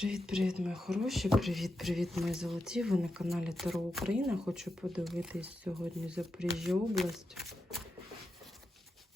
Привіт-привіт, мої хороші! Привіт-привіт, мої золоті! Ви на каналі Таро Україна. Хочу подивитись сьогодні Запоріжжя область,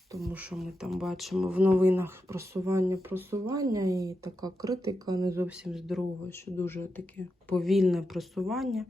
тому що ми там бачимо в новинах просування, просування і така критика не зовсім здорова, що дуже таке повільне просування.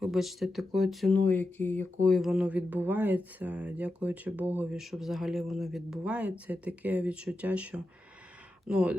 Вибачте, такою ціною, якою воно відбувається, дякуючи Богові, що взагалі воно відбувається. І таке відчуття, що ну,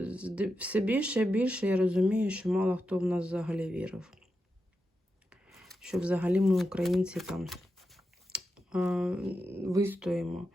все більше і більше я розумію, що мало хто в нас взагалі вірив. Що взагалі ми, українці, там е, вистоїмо.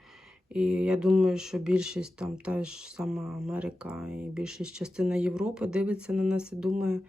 І я думаю, що більшість там та ж сама Америка і більшість частина Європи дивиться на нас і думає,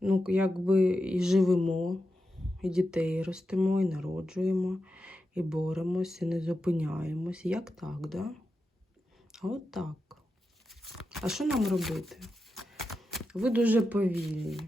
ну, якби і живемо, і дітей ростимо, і народжуємо, і боремось, і не зупиняємось. Як так, да? А от так. А що нам робити? Ви дуже повільні.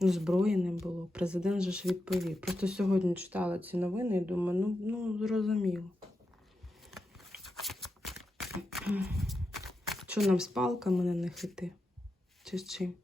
Ну, зброї не було. Президент же ж відповів. Просто сьогодні читала ці новини і думаю, ну, ну зрозуміло. Що нам з палками не нахити? Чи з чим?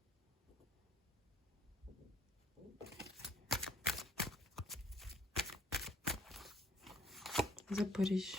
Запоріжжя.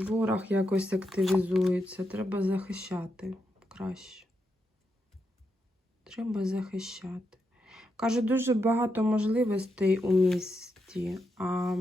Ворог якось активізується. Треба захищати краще. Треба захищати. Каже, дуже багато можливостей у місті, а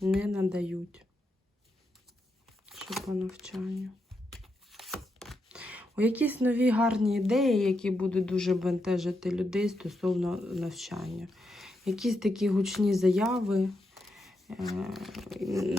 не надають. Що по навчанню. О, якісь нові гарні ідеї, які будуть дуже бентежити людей стосовно навчання. Якісь такі гучні заяви. Е,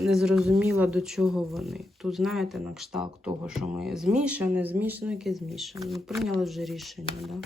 Незрозуміло, до чого вони. Тут, знаєте, на кшталт того, що ми змішане, змішане, яке змішане. Ну, прийняли вже рішення, да?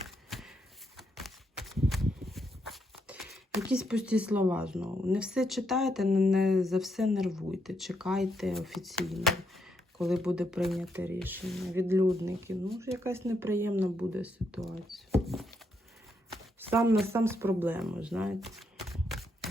Якісь пусті слова знову. Не все читайте, не, не за все нервуйте. Чекайте офіційно, коли буде прийнято рішення. Відлюдники. Ну, якась неприємна буде ситуація. Сам на сам з проблемою, знаєте.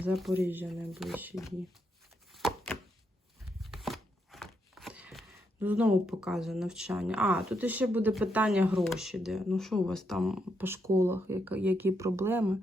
Запоріжжя найближчі дні. Ну, Знову показує навчання. А, тут ще буде питання гроші де. Ну, що у вас там по школах, які проблеми?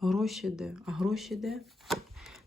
Гроші де? А гроші де?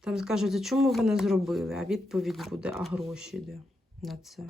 Там скажуть, а чому ви не зробили? А відповідь буде, а гроші де на це.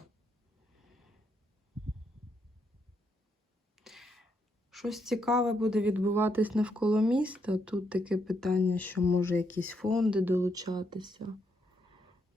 Щось цікаве буде відбуватись навколо міста. Тут таке питання, що може якісь фонди долучатися.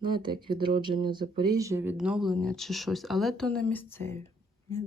Знаєте, як відродження Запоріжжя, відновлення чи щось. Але то не місцеві.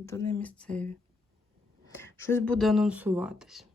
То не місцеві. Щось буде анонсуватись.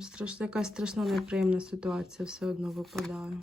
Страш... Якась страшна неприємна ситуація все одно випадає.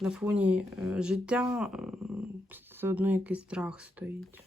На фоні е, життя все одно якийсь страх стоїть.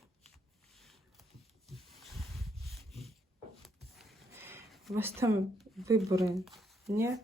У вас там вибори, ні?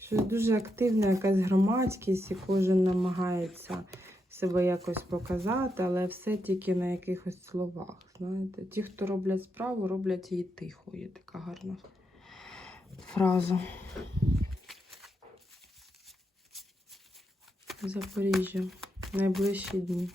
Щось дуже активна якась громадськість, і кожен намагається себе якось показати, але все тільки на якихось словах. Знаєте, ті, хто роблять справу, роблять її тихо. Є така гарна фраза. Запоріжжя. Найближчі дні.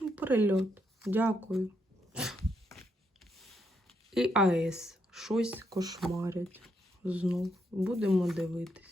Ну, Перельот. Дякую. І АЕС. Щось кошмарять. Знов. Будемо дивитись.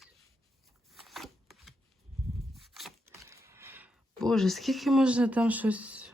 Боже, скільки можна там щось.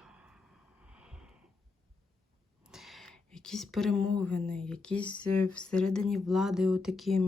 Якісь перемовини, якісь е, всередині влади отакі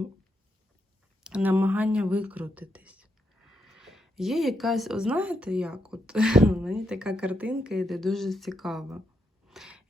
намагання викрутитись. Є якась, знаєте як? От мені така картинка йде дуже цікава.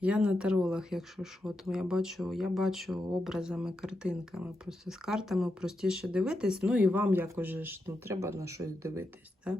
Я на таролах, якщо що, тому я бачу, я бачу образами, картинками. Просто з картами простіше дивитись. Ну і вам якось ж ну, треба на щось дивитись. Так?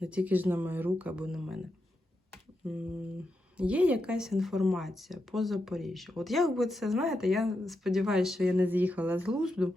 Не тільки ж на мої руки або на мене. Є якась інформація по Запоріжжю. От якби це, знаєте, я сподіваюся, що я не з'їхала з глузду.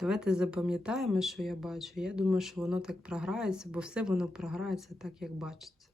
Давайте запам'ятаємо, що я бачу. Я думаю, що воно так програється, бо все воно програється так, як бачиться.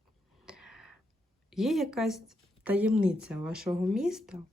Є якась таємниця вашого міста.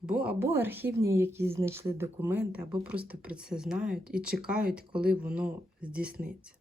Бо або архівні якісь знайшли документи, або просто про це знають і чекають, коли воно здійсниться.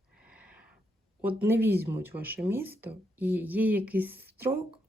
От не візьмуть ваше місто, і є якийсь строк,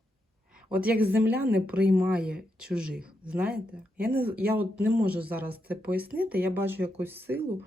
от як земля не приймає чужих. Знаєте? Я, не, я от не можу зараз це пояснити, я бачу якусь силу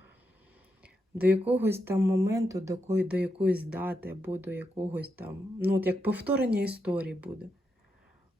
до якогось там моменту, до, кої, до якоїсь дати, або до якогось там, ну, от як повторення історії буде,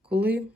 коли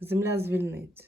земля звільниться.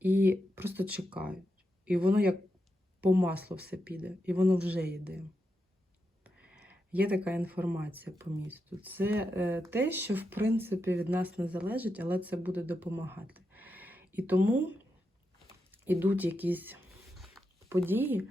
І просто чекають. І воно як по маслу все піде, і воно вже йде. Є така інформація по місту. Це е, те, що в принципі від нас не залежить, але це буде допомагати. І тому ідуть якісь події,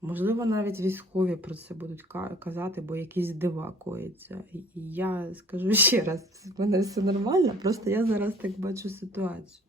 можливо, навіть військові про це будуть казати, бо якісь дива коїться. І я скажу ще раз, в мене все нормально, просто я зараз так бачу ситуацію.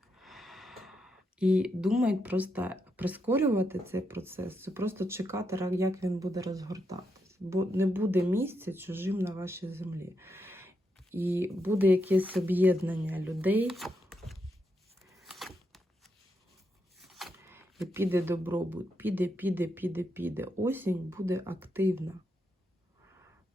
І думають просто прискорювати цей процес, це просто чекати, як він буде розгортатись. Не буде місця чужим на вашій землі. І буде якесь об'єднання людей. І піде добробут. Піде, піде, піде, піде. Осінь буде активна.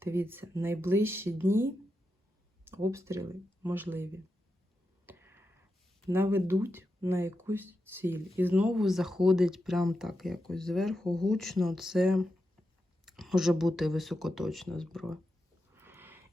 Дивіться, найближчі дні обстріли можливі. Наведуть на якусь ціль. І знову заходить прям так якось зверху гучно. Це може бути високоточна зброя.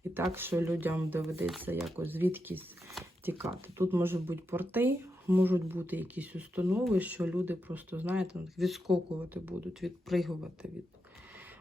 І так, що людям доведеться якось звідкись тікати. Тут можуть бути порти, можуть бути якісь установи, що люди просто, знаєте, відскокувати будуть, відпригувати від.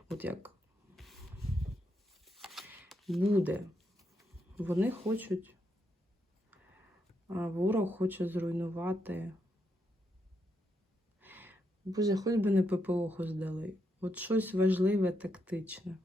От як буде. Вони хочуть, ворог хоче зруйнувати. Боже, хоч би не ППО здали. От щось важливе, тактичне.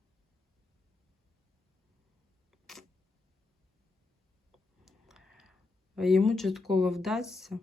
Йому частково вдасться,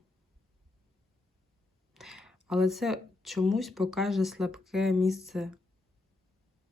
але це чомусь покаже слабке місце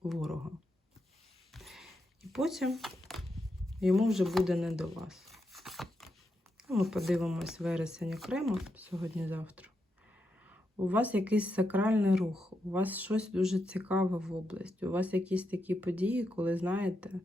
ворога. І потім йому вже буде не до вас. Ну, Ми подивимось вересень окремо сьогодні-завтра. У вас якийсь сакральний рух, у вас щось дуже цікаве в області, у вас якісь такі події, коли, знаєте,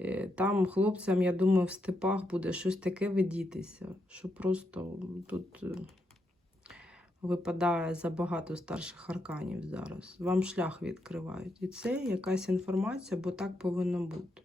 е, там хлопцям, я думаю, в степах буде щось таке видітися, що просто тут е, випадає забагато старших арканів зараз. Вам шлях відкривають. І це якась інформація, бо так повинно бути.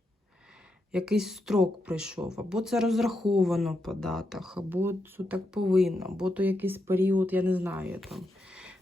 Якийсь строк прийшов, або це розраховано по датах, або це так повинно, або то якийсь період, я не знаю, там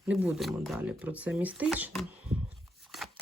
не будемо далі про це містично,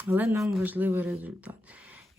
але нам важливий результат.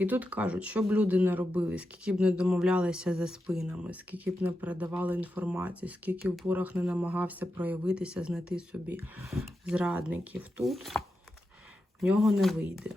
І тут кажуть, що б люди не робили, скільки б не домовлялися за спинами, скільки б не передавали інформацію, скільки б ворог не намагався проявитися, знайти собі зрадників. Тут в нього не вийде.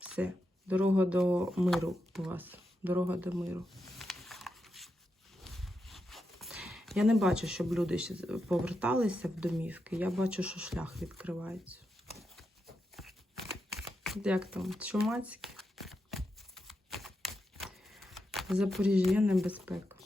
Все. Дорога до миру у вас. Дорога до миру. Я не бачу, щоб люди поверталися в домівки. Я бачу, що шлях відкривається. Як там? Чумацьке? Запоріжжя небезпека.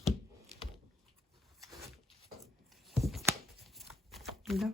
Да?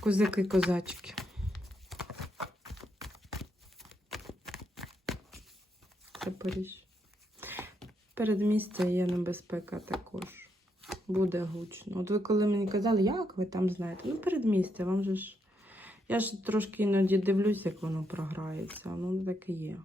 Козаки, козачки. Запоріжжя. Передмістя є небезпека також. Буде гучно. От ви коли мені казали, як ви там знаєте? Ну, передмістя, вам же ж. Я ж трошки іноді дивлюсь, як воно програється. Ну, так і є.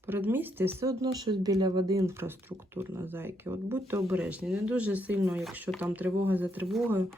Передмістя все одно щось біля води інфраструктурна зайки. От будьте обережні. Не дуже сильно, якщо там тривога за тривогою,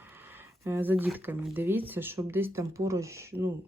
е, за дітками. Дивіться, щоб десь там поруч, ну,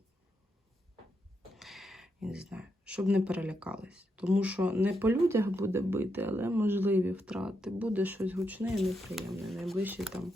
я не знаю, щоб не перелякались. Тому що не по людях буде бити, але можливі втрати. Буде щось гучне і неприємне. Найближчі там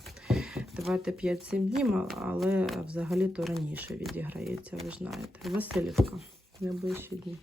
давайте 5-7 днів, але взагалі то раніше відіграється, ви знаєте. Васильівка. Найближчі дні.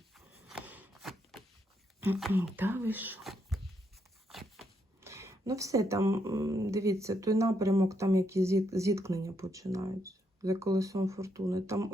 Та ви що? Ну, все, там, дивіться, той напрямок, там якісь зіткнення починаються. За колесом фортуни. Там,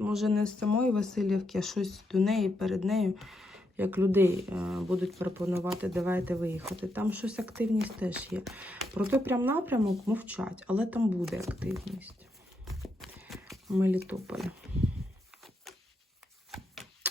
може, не з самої Васильівки, а щось до неї, перед нею, як людей е, будуть пропонувати, давайте виїхати. Там щось активність теж є. Про той прям напрямок мовчать, але там буде активність. Мелітополь.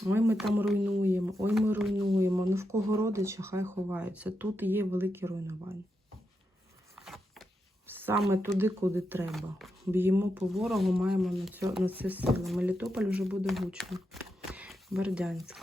Ой, ми там руйнуємо, ой, ми руйнуємо. Ну в кого родичі, хай ховаються. Тут є великі руйнування. Саме туди, куди треба. Б'ємо по ворогу, маємо на, цьо, на це сили. Мелітополь вже буде гучно. Бердянськ.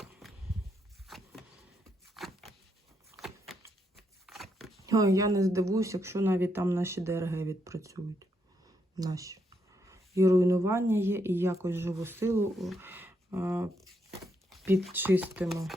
Я не здивуюсь, якщо навіть там наші ДРГ відпрацюють. Наші. І руйнування є, і якось живу силу е, підчистимо.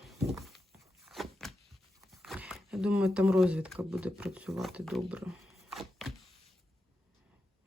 Я думаю, там розвідка буде працювати добре.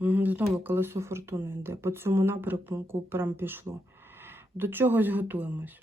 Знову колесо фортуни йде. По цьому напрямку прям пішло. До чогось готуємось.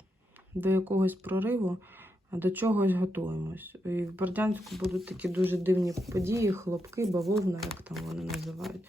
До якогось прориву, до чогось готуємось. І в Бердянську будуть такі дуже дивні події, хлопки, бавовна, як там вони називають.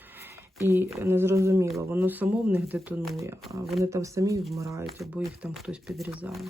І незрозуміло, воно само в них детонує, а вони там самі вмирають, або їх там хтось підрізає.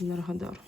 Енергодар.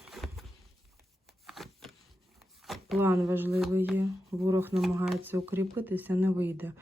План важливий є. Ворог намагається укріпитися, не вийде.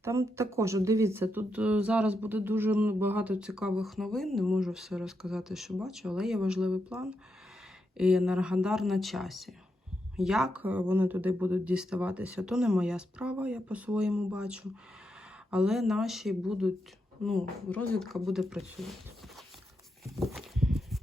Там також, дивіться, тут е, зараз буде дуже багато цікавих новин. Не можу все розказати, що бачу, але є важливий план. І Енергодар на часі. Як е, вони туди будуть діставатися, то не моя справа, я по-своєму бачу. Але наші будуть, ну, розвідка буде працювати.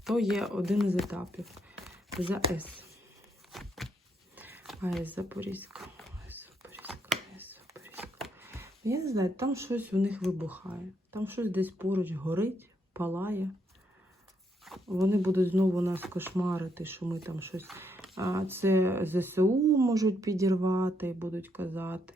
То є один з етапів. За С. АЕС Запорізька. АЕС Запорізька, АЕС Запорізька. Я не знаю, там щось у них вибухає. Там щось десь поруч горить, палає. Вони будуть знову нас кошмарити, що ми там щось. Це ЗСУ можуть підірвати, будуть казати.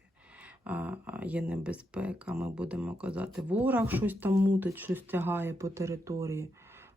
Є небезпека. Ми будемо казати, ворог щось там мутить, щось тягає по території.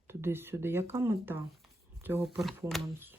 Туди-сюди. Яка мета цього перформансу?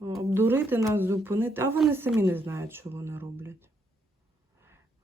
Обдурити нас, зупинити, а вони самі не знають, що вони роблять.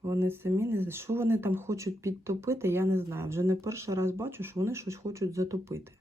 Вони самі не що вони там хочуть підтопити, я не знаю. Вже не перший раз бачу, що вони щось хочуть затопити.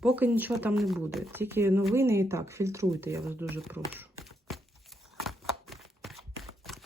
Поки нічого там не буде. Тільки новини і так, фільтруйте, я вас дуже прошу.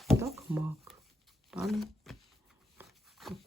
Так, мак. Пане.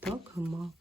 Так, мак.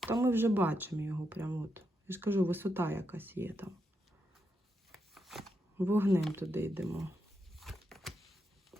Та ми вже бачимо його прямо от. Я ж кажу, висота якась є там. Вогнем туди йдемо.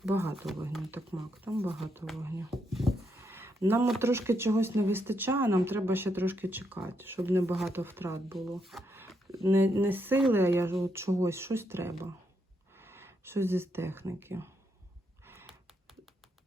Багато вогню, так мак, там багато вогню. Нам трошки чогось не вистачає, нам треба ще трошки чекати, щоб не багато втрат було. Не, не сили, а я от чогось, щось треба. Щось зі техніки.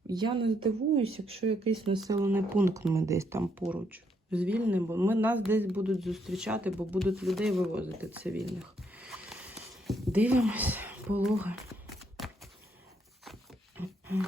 Я не здивуюсь, якщо якийсь населений пункт ми десь там поруч звільнимо. Ми нас десь будуть зустрічати, бо будуть людей вивозити цивільних. Дивимось, пологи. Там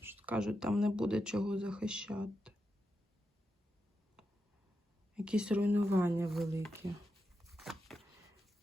що Кажуть, там не буде чого захищати. Якісь руйнування великі.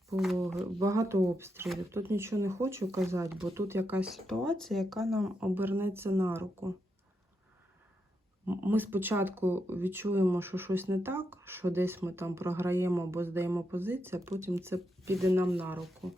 Пологи. Багато обстрілів. Тут нічого не хочу казати, бо тут якась ситуація, яка нам обернеться на руку. Ми спочатку відчуємо, що щось не так, що десь ми там програємо або здаємо позицію, а потім це піде нам на руку.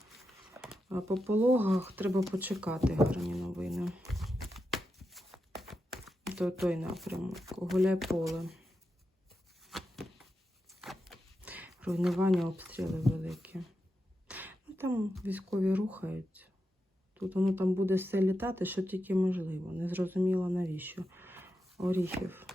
А по пологах треба почекати гарні новини. То той напрямок. Гуляй поле. Руйнування, обстріли великі. Ну, там військові рухаються. Тут воно там буде все літати, що тільки можливо. Не зрозуміло навіщо. Оріхів.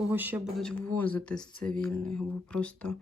Кого ще будуть вивозити з цивільних, бо просто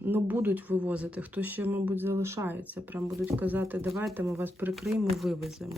ну, будуть вивозити. Хто ще, мабуть, залишається. Прям будуть казати, давайте ми вас прикриємо, вивеземо.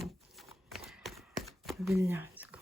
Вільнянськ.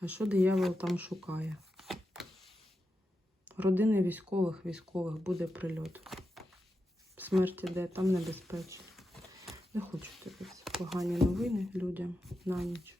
А що диявол там шукає? Родини військових, військових буде прильот. Смерть іде, там небезпечно. Не хочу дивитися. Погані новини людям на ніч.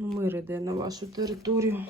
Мир іде на вашу територію.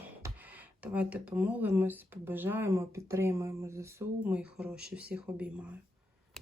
Давайте помолимось, побажаємо, підтримуємо ЗСУ. Мої хороші, всіх обіймаю.